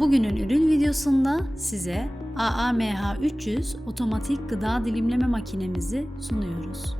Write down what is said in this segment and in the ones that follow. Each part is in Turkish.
Bugünün ürün videosunda size AAMH 300 otomatik gıda dilimleme makinemizi sunuyoruz.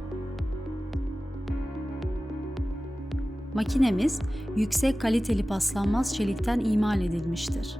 Makinemiz yüksek kaliteli paslanmaz çelikten imal edilmiştir.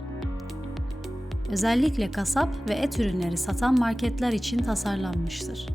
Özellikle kasap ve et ürünleri satan marketler için tasarlanmıştır.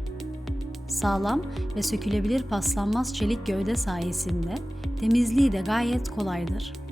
Sağlam ve sökülebilir paslanmaz çelik gövde sayesinde temizliği de gayet kolaydır.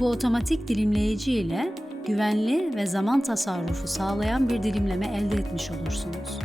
Bu otomatik dilimleyici ile güvenli ve zaman tasarrufu sağlayan bir dilimleme elde etmiş olursunuz.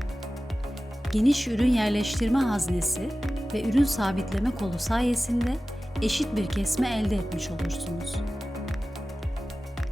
Geniş ürün yerleştirme haznesi ve ürün sabitleme kolu sayesinde eşit bir kesme elde etmiş olursunuz.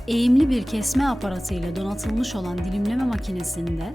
Eğimli bir kesme aparatı ile donatılmış olan dilimleme makinesinde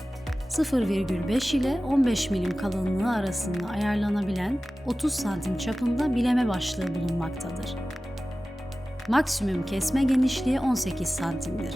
0,5 ile 15 milim kalınlığı arasında ayarlanabilen 30 santim çapında bileme başlığı bulunmaktadır. Maksimum kesme genişliği 18 santimdir.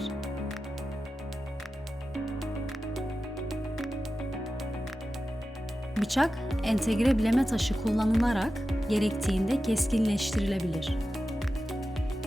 Bıçak entegre bileme taşı kullanılarak gerektiğinde keskinleştirilebilir.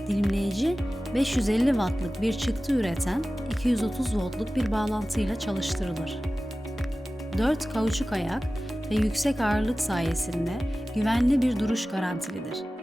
Dilimleyici 550 wattlık bir çıktı üreten 230 voltluk bir bağlantıyla çalıştırılır. 4 kauçuk ayak ve yüksek ağırlık sayesinde güvenli bir duruş garantilidir.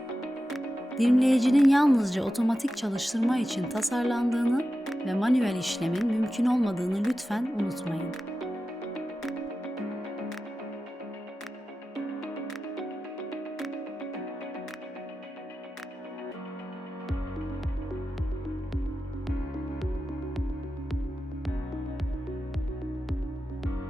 Dilimleyicinin yalnızca otomatik çalıştırma için tasarlandığını ve manuel işlemin mümkün olmadığını lütfen unutmayın.